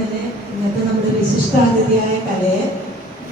തന്നെ ഇന്നത്തെ നമ്മുടെ വിശിഷ്ടാതിഥിയായ കലയെ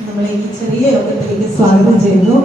നമ്മളെ ഈ ചെറിയ യോഗത്തിലേക്ക് സ്വാഗതം ചെയ്യുന്നു.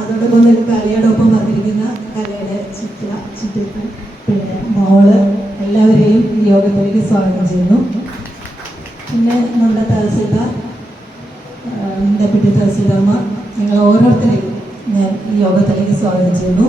അതോടൊപ്പം തന്നെ കലയോടൊപ്പം വന്നിരിക്കുന്ന കലയുടെ ചിത്ര ചിത്രം പിന്നെ മോൾ എല്ലാവരെയും യോഗത്തിലേക്ക് സ്വാഗതം ചെയ്യുന്നു. പിന്നെ നമ്മുടെ തഹസിൽദാർ ഡെപ്യൂട്ടി തഹസിൽദാർമാർ നിങ്ങൾ ഓരോരുത്തരെയും ഞാൻ ഈ യോഗത്തിലേക്ക് സ്വാഗതം ചെയ്യുന്നു.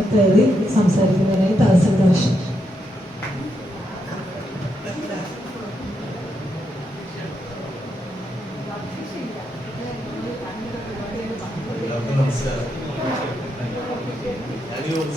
അത്രയും സംസാരിക്കുന്നതിനായി തഹസിൽദാർ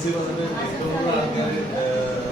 ഈ ഓഫീസിൽ വന്നിട്ട് ഏറ്റവും ആൾക്കാർ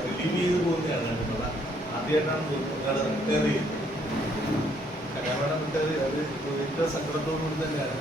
റിലീവ് ചെയ്ത് പോകുന്നതാണ് കണ്ടിട്ടുള്ള ആദ്യമായിട്ടാണ് കട റിട്ടയർ ചെയ്യുന്നത് കല്യാണം റിട്ടയർ അത് ഏറ്റവും സങ്കടത്തോടുകൂടി തന്നെയാണ്.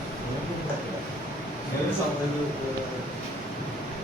ഒരു, ഏഹ്,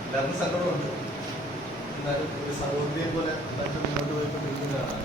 എല്ലാവർക്കും സങ്കടമുണ്ട്. എന്നാലും ഒരു സഹോദരിയെ പോലെ മറ്റും മുന്നോട്ട് പോയിക്കൊണ്ടിരിക്കുന്നതാണ്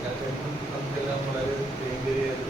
നിൽക്കുന്നതാണ്. നമുക്കെല്ലാം വളരെ ഭയങ്കരമായിട്ട്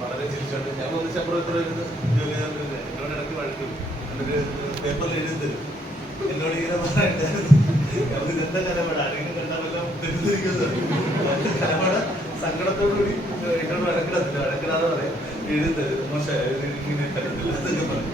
വളരെ ചിരിച്ചോണ്ട് ഞാൻ ഒന്നിച്ചപ്പുറം ചപ്പുറം ഇപ്പുറം ഇരുന്ന് ജോലി ചെയ്തോണ്ടിരുന്നത് എന്നോട് ഇടയ്ക്ക് വഴക്കും എന്നിട്ട് പേപ്പറിൽ എഴുതി തരും എന്നോട് ഇങ്ങനെ പറഞ്ഞിട്ടായിരുന്നു നമുക്ക് ഇതെന്താ കലമട ആരെങ്കിലും കണ്ടാൽ വല്ലതും തെറ്റിദ്ധരിക്കുന്നത് കലമട സങ്കടത്തോടു കൂടി എന്നോട് വഴക്കിടത്തില്ല വഴക്കിടാതെ പറയും എഴുതി തരും മോശം ഇങ്ങനെ തരത്തില്ല എന്നൊക്കെ പറയും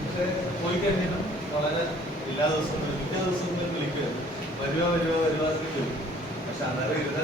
പക്ഷെ പോയി കഴിഞ്ഞിട്ടും വളരെ എല്ലാ ദിവസവും മിക്ക ദിവസവും ഞാൻ വിളിക്കുമായിരുന്നു വരുക വരുക വരുക വരും പക്ഷെ അന്നേരം ഇരുന്ന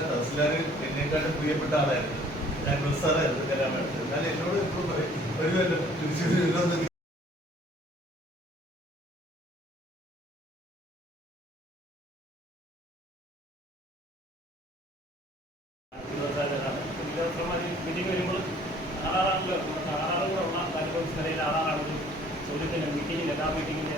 എന്നെക്കാളും പ്രിയപ്പെട്ട ആളായിരുന്നു ഞാൻ സാറായിരുന്നു വേണ്ടത് എന്നാൽ എന്നോട് എപ്പോഴും പറയും വരുമല്ലോ തിരിച്ചു വരുമെന്ന്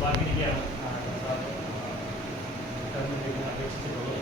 സർവീസ് ബാക്കിയിരിക്കുകയാണ് ആ, സാറ് റിട്ടയർമെന്റിലേക്ക് അപേക്ഷിച്ചിട്ടുള്ളത്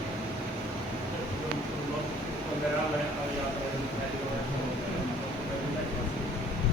വരാനുള്ള യാത്രയും കാര്യങ്ങളും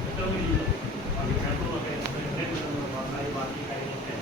ഏറ്റവും വലിയ ബാക്കി പേപ്പറുമൊക്കെ എന്നെ കിട്ടുന്നത് നന്നായി ബാക്കി കാര്യങ്ങളൊക്കെ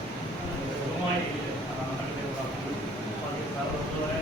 സുഖമായ രീതിയിൽ ബാക്കി സാറുകളെ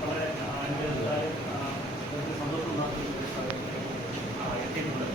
വളരെ അനുഗ്രഹത്താൽ സന്തോഷം എത്തിയിട്ടുണ്ട്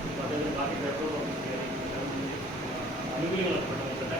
അപ്പോൾ അതിൽ ബാക്കി പേപ്പറുകളൊക്കെ കയറി അനുകൂലികളൊക്കെ പെട്ടെന്ന്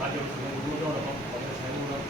ബാക്കി കുടുംബത്തോടൊപ്പം വളരെ സ്നേഹപൂർവം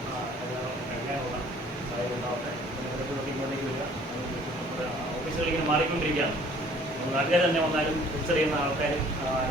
കഴിയാനുള്ള സാഹചര്യം ഉണ്ടാവട്ടെ ഇടയ്ക്കൊക്കെ ഇങ്ങോട്ടേക്ക് വരിക നമ്മുടെ ഓഫീസുകൾ ഇങ്ങനെ മാറിക്കൊണ്ടിരിക്കുകയാണ്. നാട്ടുകാർ തന്നെ വന്നാലും തിരിച്ചറിയുന്ന ആൾക്കാർ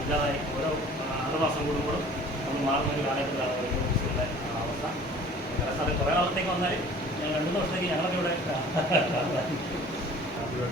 ഇല്ലാതായി ഓരോ ആറ് മാസം കൂടുമ്പോഴും നമ്മൾ മാറുന്ന ഒരു കാലഘട്ടത്തിലാണ് ഓരോ ഓഫീസുകളുടെ അവസ്ഥ. സാറേ കുറേ നാളത്തേക്ക് വന്നാൽ ഞാൻ രണ്ട് വർഷത്തേക്ക് ഞങ്ങളൊക്കെ ഇവിടെ ഞാനൊരു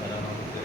കലാമാമത്തെ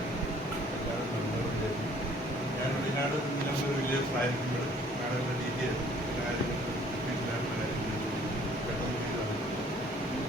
പ്രായത്തിൽ വില്ലേജ് ആയിരിക്കുമ്പോൾ മാഡങ്ങളുടെ ഡീറ്റെയിൽ കാര്യങ്ങൾ വീട്ടിലായിട്ടുള്ള കാര്യങ്ങൾ പെട്ടെന്ന് ചെയ്താണ്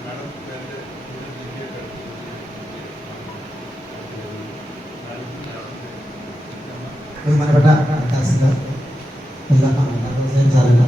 മാഡം എന്റെ ഒരു ഡീറ്റെയിൽ ബഹുമാനപ്പെട്ട എല്ലാ ഹുസൈൻ സാറിന്റെ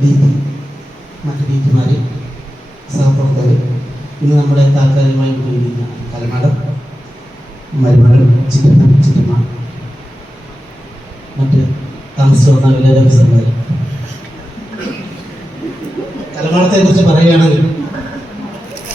ഡി പി മറ്റ് ഡി പിമാർ സഹപ്രവർത്തകർ ഇന്ന് നമ്മുടെ താൽക്കാലികമായി കൊണ്ടിരിക്കുന്ന കലമാടം മരുമകൾ ചിറ്റപ്പ ചിറ്റമ്മ മറ്റ് താമസിച്ചു വന്ന കലമാടത്തെ കുറിച്ച് പറയുകയാണെങ്കിൽ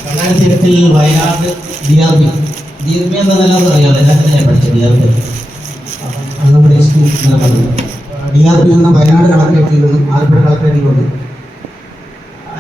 രണ്ടായിരത്തി എട്ടിൽ Wayanad D R B. D R B എന്താണെന്നല്ലാതെ അറിയാമല്ലോ എല്ലാത്തിനും ഞാൻ പഠിച്ചത് ഡി ആർ ബി. നടക്കുന്നത് ഡി ആർ പി എന്ന വയനാട് കളക്ടറേറ്റിൽ നിന്നും ആലപ്പുഴ കളക്ടറേറ്റിൽ വന്ന്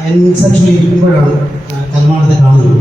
എൻ സെക്ഷനിൽ ഇരിക്കുമ്പോഴാണ് കൽമാടത്തെ കാണുന്നത്.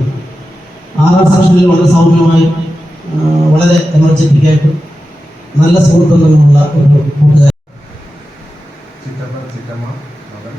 ആറാം സെക്ഷനിൽ വളരെ സൗമ്യമായി വളരെ ആയിട്ട് നല്ല സുഹൃത്തുക്കളുള്ള ഒരു കൂട്ടുകാരൻ. ചിറ്റമ്മ അവൻ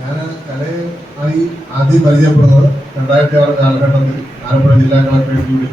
ഞാൻ കലയെ ആയി ആദ്യം പരിചയപ്പെടുന്നത് രണ്ടായിരത്തി ആറ് കാലഘട്ടത്തിൽ ആലപ്പുഴ ജില്ലാ കളക്ടറേറ്റ് ഒരു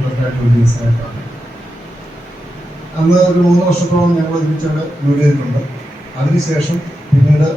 ഉദ്യോഗസ്ഥനായിട്ടാണ് അന്ന് ഒരു മൂന്ന് വർഷത്തോളം ഞങ്ങൾ ഒരുമിച്ച് അവിടെ ജോലി ചെയ്തിട്ടുണ്ട് അതിനുശേഷം പിന്നീട്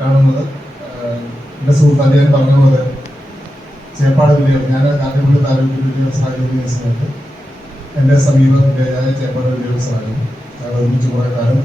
കാണുന്നത് എന്റെ സുഹൃത്ത് ഞാൻ പറഞ്ഞ പോലെ ചേപ്പാട് വില്ലേജ് ഞാൻ കാട്ടിപ്പള്ളി താലൂക്ക് വില്ലേജ് സാഹചര്യ സമയത്ത് എന്റെ സമീപ ഞാൻ ചേപ്പാട് വില്ലേജായിരുന്നു ഞങ്ങൾ ഒരുമിച്ച് കുറേ കാലം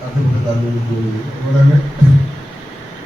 കാട്ടിപ്പള്ളി താലൂക്കിൽ ജോലി ചെയ്തു. അതുപോലെ തന്നെ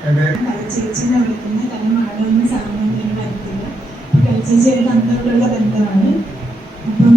എന്റെ ചേച്ചിനെ വിളിക്കുന്ന തന്നെ അപ്പൊ കളിച്ചേച്ചിയായിട്ട് അന്തരമുള്ള ബന്ധമാണ്. അപ്പം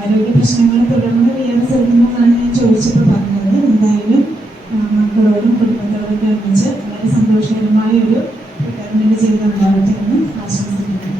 ആരോഗ്യ പ്രശ്നങ്ങളെ തുടർന്ന് വേറെ സ്ഥലത്തുനിന്നാണ് ഞാൻ ചോദിച്ചപ്പോൾ പറഞ്ഞത്. എന്തായാലും മക്കളോടും കുടുംബത്തോടൊക്കെ ഒന്നിച്ച് വളരെ സന്തോഷകരമായ ഒരു റിട്ടയർമെന്റ് ജീവിതം ഉണ്ടാവട്ടെ എന്ന് ആശംസിക്കുന്നു.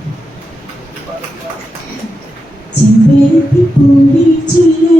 ചെമ്പരത്തി പൂവിൽ ചൊല്ല്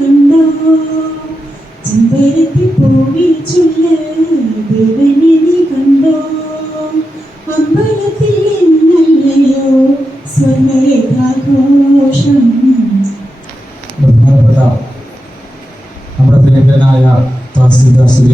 കണ്ടോ?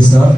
സാർ.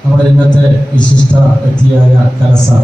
നമ്മുടെ ഇന്നത്തെ വിശിഷ്ട വ്യക്തിയായ കലസാർ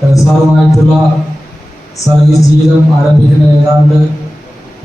കലസാറുമായിട്ടുള്ള സർവീസ് ജീവിതം ആരംഭിക്കുന്ന ഏതാണ്ട്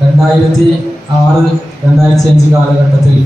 രണ്ടായിരത്തി ആറ് രണ്ടായിരത്തി അഞ്ച് കാലഘട്ടത്തിൽ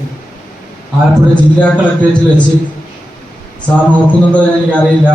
ആലപ്പുഴ ജില്ലാ കളക്ടറേറ്റിൽ വെച്ച് സാറിന് ഓർക്കുന്നുണ്ടോ എന്ന് എനിക്കറിയില്ല.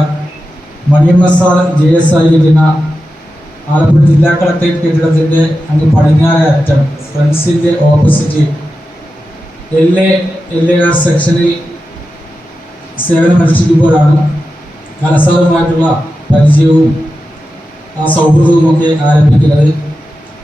മണിയമ്മ സാർ ജെ എസ് ആയിരിക്കുന്ന ആലപ്പുഴ ജില്ലാ കളക്ടറേറ്റ് കെട്ടിടത്തിന്റെ അങ്ങ് പടിഞ്ഞാറേ അറ്റം ഫ്രണ്ട്സിന്റെ opposite L A L A R സെക്ഷനിൽ സേവനമനുഷ്ഠിക്കുമ്പോഴാണ് കലസാറുമായിട്ടുള്ള പരിചയവും ആ സൗഹൃദവും ഒക്കെ ആരംഭിക്കുന്നത്.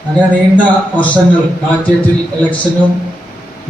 അങ്ങനെ നീണ്ട വർഷങ്ങൾ കളക്ട്രേറ്റിൽ ഇലക്ഷനും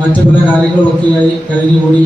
മറ്റു പല കാര്യങ്ങളുമൊക്കെയായി കഴിഞ്ഞുകൂടി.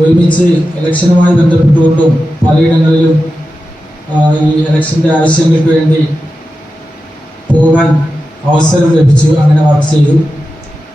ഒരുമിച്ച് ഇലക്ഷനുമായി ബന്ധപ്പെട്ടുകൊണ്ടും പലയിടങ്ങളിലും ഈ ഇലക്ഷന്റെ ആവശ്യങ്ങൾക്ക് വേണ്ടി പോകാൻ അവസരം ലഭിച്ചു അങ്ങനെ വർക്ക് ചെയ്തു.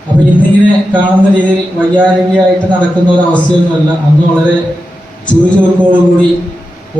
അപ്പൊ ഇന്നിങ്ങനെ കാണുന്ന രീതിയിൽ വൈകാരികയായിട്ട് നടക്കുന്ന ഒരു അവസ്ഥയൊന്നുമല്ല. അന്ന് വളരെ ചുറുചുറുക്കോടുകൂടി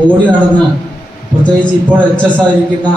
ഓടി നടന്ന് പ്രത്യേകിച്ച് ഇപ്പോൾ എച്ച് എസ് ആയിരിക്കുന്ന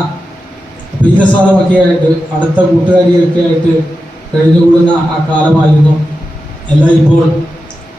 പ്രീതസാദമൊക്കെ ആയിട്ട് അടുത്ത കൂട്ടുകാരിയൊക്കെ ആയിട്ട് കഴിഞ്ഞുകൂടുന്ന ആ കാലമായിരുന്നു. എല്ലാം ഇപ്പോൾ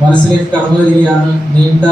മനസ്സിലേക്ക് കടന്നു വരികയാണ്. നീണ്ട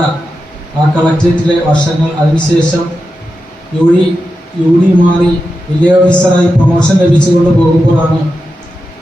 ആ കളക്ട്രേറ്റിലെ വർഷങ്ങൾ. അതിനുശേഷം യു ഡി യു ഡി മാറി വില്ലേജ് ഓഫീസറായി പ്രൊമോഷൻ ലഭിച്ചുകൊണ്ട് പോകുമ്പോഴാണ്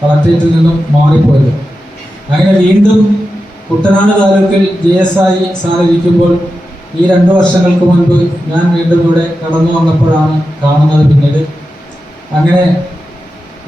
കളക്ട്രേറ്റിൽ നിന്നും മാറിപ്പോയത്. അങ്ങനെ വീണ്ടും കുട്ടനാട് താലൂക്കിൽ ജെ എസ് ആയി സാർ ഈ രണ്ട് വർഷങ്ങൾക്ക് മുൻപ് ഞാൻ വീണ്ടും ഇവിടെ കടന്നു വന്നപ്പോഴാണ് കാണുന്നത് പിന്നീട്. അങ്ങനെ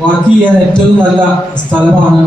വർക്ക് ചെയ്യാൻ ഏറ്റവും നല്ല സ്ഥലമാണ്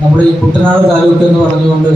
നമ്മുടെ ഈ കുട്ടനാട് താലൂക്ക് എന്ന് പറഞ്ഞുകൊണ്ട്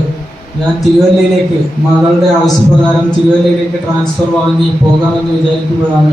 ഞാൻ തിരുവല്ലയിലേക്ക് മകളുടെ ആവശ്യപ്രകാരം തിരുവല്ലയിലേക്ക് ട്രാൻസ്ഫർ വാങ്ങി പോകാമെന്ന് വിചാരിക്കുമ്പോഴാണ്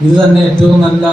ഇത് തന്നെ ഏറ്റവും നല്ല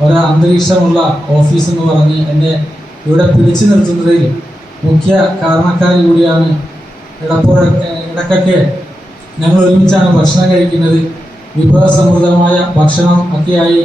ഒരു അന്തരീക്ഷമുള്ള ഓഫീസ് എന്ന് പറഞ്ഞ് എന്നെ ഇവിടെ പിടിച്ചു നിർത്തുന്നതിൽ മുഖ്യ കാരണക്കാരി കൂടിയാണ് ഇടപ്പുറ ഇടക്കൊക്കെ ഞങ്ങൾ ഒരുമിച്ചാണ് ഭക്ഷണം കഴിക്കുന്നത്. വിഭവസമൃദ്ധമായ ഭക്ഷണം ഒക്കെയായി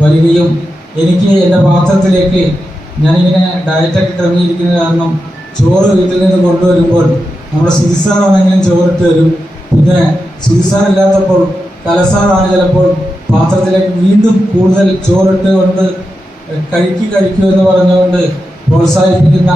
വരികയും എനിക്ക് എന്റെ പാത്രത്തിലേക്ക് ഞാനിങ്ങനെ ഡയറ്റൊക്കെ ക്രമീകരിക്കുന്ന കാരണം ചോറ് വീട്ടിൽ നിന്ന് കൊണ്ടുവരുമ്പോൾ നമ്മുടെ സുതിസാറാണെങ്കിലും ചോറിട്ട് വരും പിന്നെ സുതിസാർ ഇല്ലാത്തപ്പോൾ കലസാറാണ് ചിലപ്പോൾ പാത്രത്തിലേക്ക് വീണ്ടും കൂടുതൽ ചോറിട്ട് കൊണ്ട് കഴിക്കു കഴിക്കൂ എന്ന് പറഞ്ഞുകൊണ്ട് പ്രോത്സാഹിപ്പിക്കുന്ന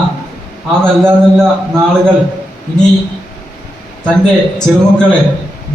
ആ നല്ല നല്ല നാളുകൾ. ഇനി തന്റെ ചെറുമക്കളെ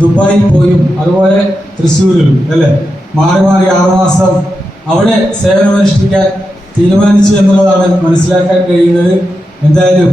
ദുബായിൽ പോയും അതുപോലെ തൃശ്ശൂരിൽ അല്ലേ? മാറി മാറി ആറുമാസം അവിടെ സേവനമനുഷ്ഠിക്കാൻ തീരുമാനിച്ചു എന്നുള്ളതാണ് മനസ്സിലാക്കാൻ കഴിയുന്നത്. എന്തായാലും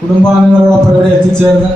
കുടുംബാംഗങ്ങളോടൊപ്പം ഇവിടെ എത്തിച്ചേർന്ന്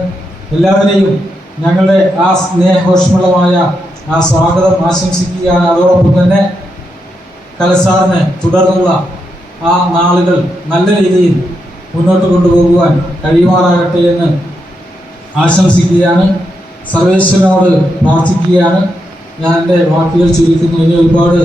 എല്ലാവരെയും ഞങ്ങളുടെ ആ സ്നേഹോഷ്മളമായ ആ സ്വാഗതം ആശംസിക്കുകയാണ്. അതോടൊപ്പം തന്നെ കലസാറിന് തുടർന്നുള്ള ആ നാളുകൾ നല്ല രീതിയിൽ മുന്നോട്ട് കൊണ്ടുപോകുവാൻ കഴിയുമാറാകട്ടെ എന്ന് ആശംസിക്കുകയാണ്. സർവേശ്വരനോട് പ്രാർത്ഥിക്കുകയാണ്. ഞാൻ എന്റെ വാക്കുകൾ ചുരുക്കുന്നു. ഇനി ഒരുപാട്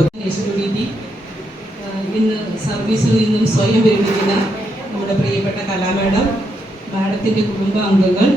ഇന്ന് സർവീസിൽ നിന്നും സ്വയം വിരമിക്കുന്ന നമ്മുടെ പ്രിയപ്പെട്ട കലാമേഡം മാഡത്തിന്റെ കുടുംബാംഗങ്ങൾ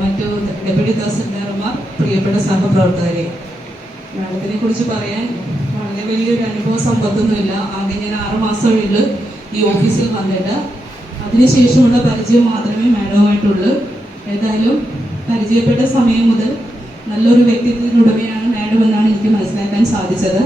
മറ്റു ഡെപ്യൂട്ടി തഹസിൽദാർമാർ പ്രിയപ്പെട്ട സഹപ്രവർത്തകരെ. മാഡത്തിനെ കുറിച്ച് പറയാൻ വളരെ വലിയൊരു അനുഭവ സമ്പത്തൊന്നുമില്ല. ആകെ ഞാൻ ആറ് മാസമുള്ളൂ ഈ ഓഫീസിൽ വന്നിട്ട്. അതിനുശേഷമുള്ള പരിചയം മാത്രമേ മാഡവുമായിട്ടുള്ളൂ. ഏതായാലും പരിചയപ്പെട്ട സമയം മുതൽ നല്ലൊരു വ്യക്തിത്വത്തിനുടമയാണ് മാഡം എന്നാണ് എനിക്ക് മനസ്സിലാക്കാൻ സാധിച്ചത്.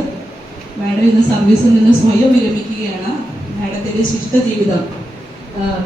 മാഡം ഇന്ന് സർവീസിൽ നിന്ന് സ്വയം വിരമിക്കുകയാണ്. മാഡത്തിന്റെ ശിഷ്ട ജീവിതം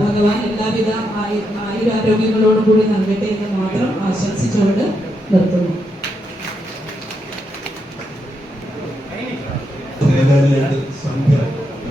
ഭഗവാൻ എല്ലാവിധ ആയുരാരോഗ്യങ്ങളോടുകൂടി ആയുരാരോഗ്യങ്ങളോടും കൂടി നൽകട്ടെ എന്ന് മാത്രം ആശംസിച്ചുകൊണ്ട് നിർത്തുന്നു.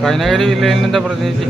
കൈനഗരി ജില്ലയിൽ പ്രതിനിധി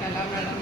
കലാമേഡം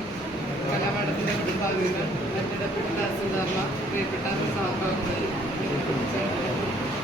കലാമേഡത്തിന്റെ കുടുംബാംഗങ്ങൾ പ്രിയപ്പെട്ട സഹപ്രവർത്തകർ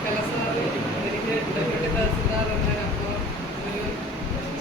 കലാസാർ എനിക്ക് ഡെപ്യൂട്ടി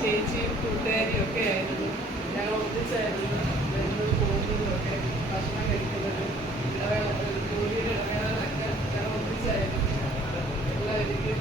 ചേച്ചിയും കൂട്ടുകാരിയും ഒക്കെ ആയിരുന്നു. ഞങ്ങൾ ഒന്നിച്ചായിരുന്നു വരുന്നത് പോകുന്നതും ഒക്കെ ഭക്ഷണം കഴിക്കുന്നത്. ജോലിയിൽ ഇടവേളകളൊക്കെ ഞങ്ങൾ ഒന്നിച്ചായിരുന്നു. എല്ലാവർക്കും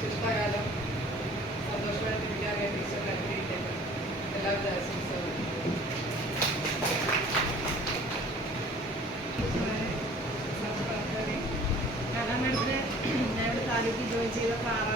ശിഷ്ടകാലം സന്തോഷമായിട്ടിരിക്കാൻ വേണ്ടി ടീച്ചറിനെ ആഗ്രഹിക്കുന്നത് എല്ലാവരും มา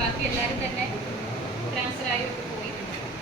ബാക്കി എല്ലാവരും തന്നെ ട്രാൻസ്ഫർ ആയി ഒക്കെ പോയി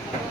അപ്പോൾ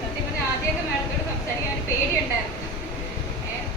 സത്യം പറഞ്ഞാൽ ആദ്യമൊക്കെ മാഡത്തോട് സംസാരിക്കാൻ ഒരു പേടിയുണ്ടായിരുന്നു.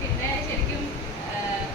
പിന്നെ ശരിക്കും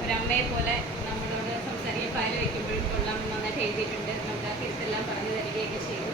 ഒരമ്മയെ പോലെ നമ്മളോട് സംസാരിക്കാൻ ഫയൽ വയ്ക്കുമ്പോഴും കൊള്ളാം നന്നായിട്ട് എഴുതിയിട്ടുണ്ട് നമുക്ക് ആ തിരുത്തെല്ലാം പറഞ്ഞു തരികയൊക്കെ ചെയ്തു.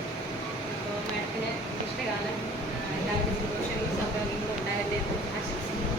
അപ്പോൾ മാഡത്തിന് ഇഷ്ടകാലം എല്ലാവരും സന്തോഷങ്ങളും സൗകര്യങ്ങളും ഉണ്ടാകട്ടെ എന്ന് ആശംസിക്കുന്നു.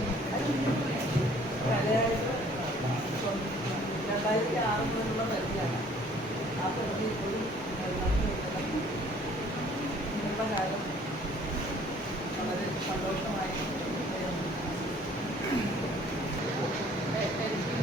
രണ്ടായിരത്തി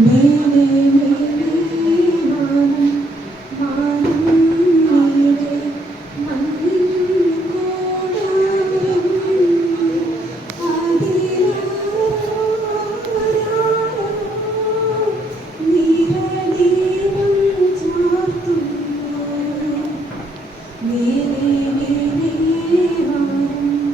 Maybe.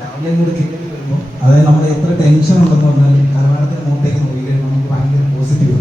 രാവിലെ കൂടി കേൾക്കേണ്ടി വരുമ്പോൾ അതായത് നമ്മൾ എത്ര ടെൻഷൻ ഉണ്ടെന്ന് പറഞ്ഞാൽ കലമേളത്തിന് മുഖത്തേക്ക് നോക്കി കഴിയുമ്പോൾ നമുക്ക് ഭയങ്കര പോസിറ്റീവ്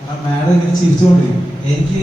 കാരണം മാഡം ഇങ്ങനെ ചിരിച്ചുകൊണ്ടിരിക്കും. എനിക്ക്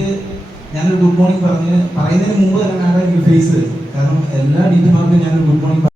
ഞാനൊരു ഗുഡ് മോർണിംഗ് പറഞ്ഞ് പറയുന്നതിന് മുമ്പ് തന്നെ മാഡം എനിക്ക് ഫേസ് കാരണം എല്ലാ ഡി പിമാർക്കും ഞാനൊരു ഗുഡ് മോർണിംഗ്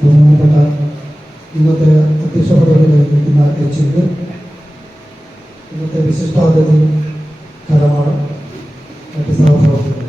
ബഹുമാനപ്പെട്ട ഇന്നത്തെ അധ്യക്ഷ പദവിയിൽ നിൽക്കുന്ന എച്ച് ഇന്നത്തെ വിശിഷ്ടാതിഥി കരമാണ് മറ്റ് സഹപ്രവർത്തകർ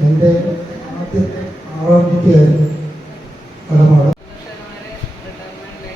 എന്റെ ആദ്യത്തെ ആറാം കുട്ടിയായിരുന്നു കടമാട് ഡോക്ടർമാരെ റിട്ടയർമെന്റ്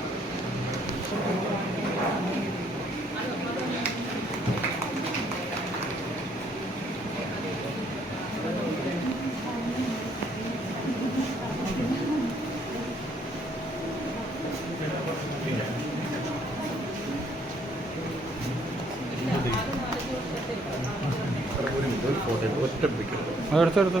ആശംസിക്കുന്നു അതെടുത്തെടുത്തു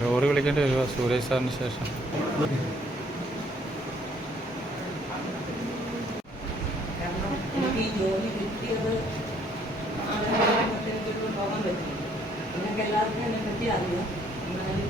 ലോറി വിളിക്കേണ്ടി വരുവാ സുരേഷ് സാറിന് ശേഷം. എല്ലാവർക്കും എന്നെ പറ്റി അറിയാം. എന്നാലും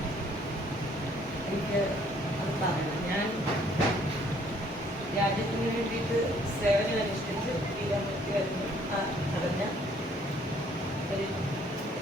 എനിക്ക് അത് പറയണം ഞാൻ രാജ്യത്തിന് വേണ്ടിയിട്ട് സേവനം അനുഷ്ഠിച്ച് വീരമൃത്യു വരുന്ന. അടഞ്ഞ ഒരു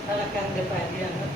കളക്കാരന്റെ ഭാര്യയാണ്.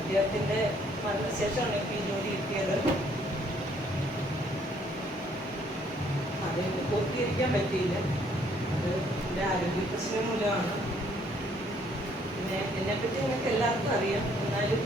അദ്ദേഹത്തിന്റെ മരണശേഷമാണ് ഇപ്പോൾ ഈ ജോലി കിട്ടിയത്. അത് പൂർത്തീകരിക്കാൻ പറ്റിയില്ല. അത് എന്റെ ആരോഗ്യ പ്രശ്നം മൂലമാണ്. പിന്നെ എന്നെപ്പറ്റി നിങ്ങൾക്ക് എല്ലാവർക്കും അറിയാം. എന്നാലും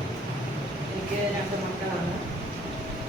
എനിക്ക് രണ്ട് മക്കളാണ്.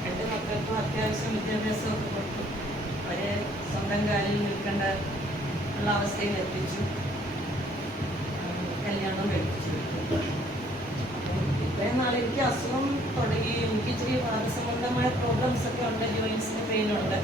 രണ്ട് മക്കൾക്കും അത്യാവശ്യം വിദ്യാഭ്യാസമൊക്കെ കൊടുത്തു. അവരെ സ്വന്തം കാലിൽ നിൽക്കേണ്ട ഉള്ള അവസ്ഥയിൽ എത്തിച്ചു. കല്യാണം കഴിപ്പിച്ചു. ഇത്രയും നാളെ എനിക്ക് അസുഖം തുടങ്ങി. എനിക്ക് ഇച്ചിരി വാദസംബന്ധമായ പ്രോബ്ലംസ് ഒക്കെ ഉണ്ട്. ജോയിൻസിന് പെയിൻ ഉണ്ട്.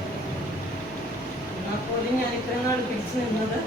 എന്നാൽ പോലും ഞാൻ ഇത്രയും നാൾ പിടിച്ചു നിന്നത്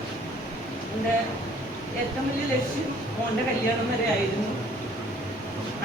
എന്റെ ഏറ്റവും വലിയ ലക്ഷ്യം മോന്റെ കല്യാണം വരെ ആയിരുന്നു.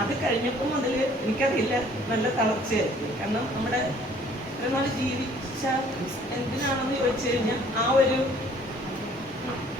അത് കഴിഞ്ഞപ്പോൾ അതിൽ എനിക്കറിയില്ല നല്ല തളർച്ചയായിരുന്നു കാരണം നമ്മുടെ ഇത്രയും നാൾ ജീവിച്ച എന്തിനാണെന്ന് ചോദിച്ചു കഴിഞ്ഞാൽ ആ ഒരു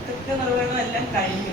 കൃത്യനിർവഹണം എല്ലാം കഴിഞ്ഞു.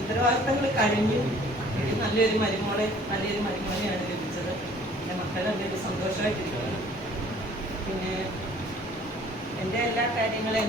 ഉത്തരവാദിത്തങ്ങൾ കഴിഞ്ഞു. നല്ലൊരു മരുമോളെ നല്ലൊരു മരുമോനെയാണ് ലഭിച്ചത്. എന്റെ മക്കളെ എന്റെ സന്തോഷമായിട്ടിരിക്കുന്നത് പിന്നെ എന്റെ എല്ലാ കാര്യങ്ങളും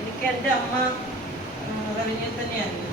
എനിക്ക് എന്റെ അമ്മ റവന്യൂ തന്നെയായിരുന്നു.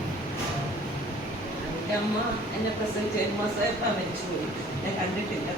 എന്റെ അമ്മ എന്നെ പ്രസവിച്ച് ഏഴ് മാസമായപ്പോൾ മരിച്ചുപോയി. ഞാൻ കണ്ടിട്ടില്ല.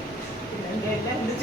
പിന്നെ എന്റെ എല്ലാം എന്റെ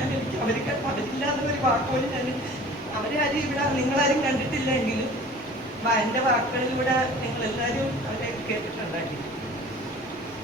പറഞ്ഞാലും എനിക്ക് അവർക്ക് പറ്റില്ല എന്നൊരു വാക്കുപോലും ഞാൻ അവരാരും ഇവിടെ നിങ്ങളാരും കണ്ടിട്ടില്ല എങ്കിലും എന്റെ വാക്കുകളിലൂടെ നിങ്ങളെല്ലാവരും അവരെ കേട്ടിട്ടുണ്ടായിരിക്കും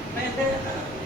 അപ്പൊ എന്റെ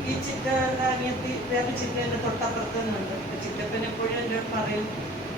ഈ ചിറ്റ അനിയത്തി വേറെ ചിറ്റ എന്റെ തൊട്ടപ്പുറത്ത് അപ്പൊ ചിറ്റപ്പൻ എപ്പോഴും എന്റെ പറയും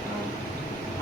അവളെ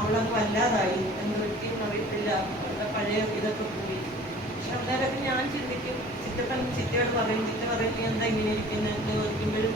അവളങ്ങ് വല്ലാതായി എന്ന് പറ്റിയെന്ന് അറിയത്തില്ല പഴയ ഇതൊക്കെ പോയി പക്ഷെ അന്നേരമൊക്കെ ഞാൻ ചിന്തിക്കും. ചിറ്റപ്പൻ ചിറ്റയോട് പറയും ചിറ്റ പറയും നീ എന്താ ഇങ്ങനെ ഇരിക്കുന്നത് എന്ന് ചോദിക്കുമ്പോഴും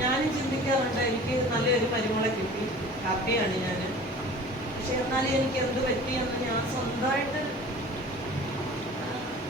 ഞാനും ചിന്തിക്കാറുണ്ട് എനിക്ക് നല്ലൊരു പരിമള കിട്ടി. ഹാപ്പിയാണ് ഞാൻ പക്ഷെ എന്നാലും എനിക്ക് എന്ത് പറ്റി എന്ന് ഞാൻ സ്വന്തമായിട്ട്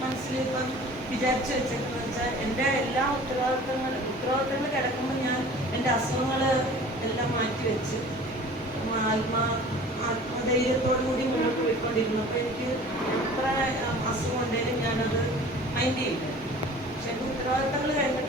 മനസ്സിൽ ഇപ്പം വിചാരിച്ചു വെച്ചേക്കുന്നത് വെച്ചാൽ എന്റെ എല്ലാ ഉത്തരവാദിത്തങ്ങൾ ഉത്തരവാദിത്തങ്ങൾ കിടക്കുമ്പോൾ ഞാൻ എന്റെ അസുഖങ്ങൾ എല്ലാം മാറ്റി വെച്ച് ആത്മാ ആത്മധൈര്യത്തോടു കൂടി മുന്നോട്ട് പോയിക്കൊണ്ടിരുന്നു. അപ്പോൾ എനിക്ക് എത്ര അസുഖം ഉണ്ടെങ്കിലും ഞാനത് മൈൻഡ് ചെയ്യില്ല പക്ഷെ എന്റെ ഉത്തരവാദിത്തങ്ങൾ കഴിഞ്ഞിട്ട്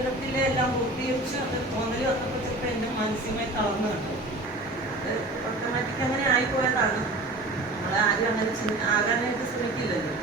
ജീവിതത്തിലെ എല്ലാം പൂർത്തീകരിച്ച് തോന്നൽ വന്നപ്പോൾ ചിലപ്പോൾ എന്റെ മാനസികമായി തളർന്നു കണ്ടു അത് ഓട്ടോമാറ്റിക് അങ്ങനെ ആയിപ്പോയതാണ്. നമ്മൾ ആരും അങ്ങനെ ആകാനായിട്ട് ശ്രമിക്കില്ലല്ലോ.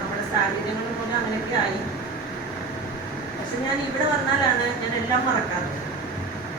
നമ്മുടെ സാഹചര്യങ്ങൾ പോലെ അങ്ങനെയൊക്കെ ആയി. പക്ഷെ ഞാൻ ഇവിടെ വന്നാലാണ് ഞാൻ എല്ലാം മറക്കാറ്.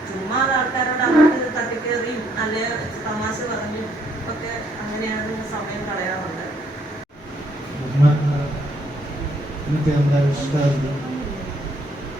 ചുമ്മാ ആൾക്കാരോട് അങ്ങോട്ട് തട്ടിക്കേറിയും നല്ല തമാശ പറഞ്ഞും ഒക്കെ അങ്ങനെയാണ് സമയം കളയാറുള്ളത്.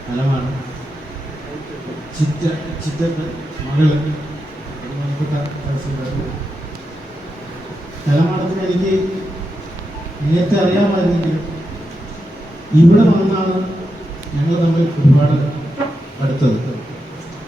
ഫലമാണ് ചിറ്റ ചിറ്റന്റെ മകൾ. ബഹുമാനപ്പെട്ട കലമാടത്തിന് എനിക്ക് നേരത്തെ അറിയാമായിരുന്നെങ്കിലും ഇവിടെ വന്നാണ് ഞങ്ങൾ തമ്മിൽ ഒരുപാട് അടുത്തത്.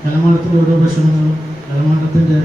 കലമാണത്തിന്റെ ഓരോ വിഷമങ്ങളും കലമാണത്തിന്റെ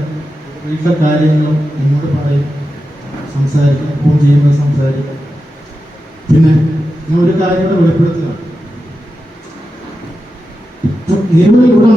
വീട്ടിലെ കാര്യങ്ങളും എന്നോട് പറയും. സംസാരിക്കും ഫോൺ ചെയ്യുമ്പോൾ സംസാരിക്കും. പിന്നെ ഞാൻ ഒരു കാര്യം കൂടെ വെളിപ്പെടുത്തുകയാണ്. നിലവിൽ ഇവിടെ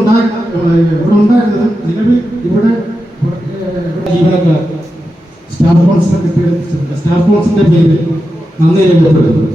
ഇവിടെ ഉണ്ടായിരുന്നത് നിലവിൽ ഇവിടെ ജീവനക്കാർ സ്റ്റാഫ് കോൺസിന്റെ കിട്ടിയ സ്റ്റാഫ് കോൺസിന്റെ പേരിൽ നന്ദി രേഖപ്പെടുത്തുന്നു.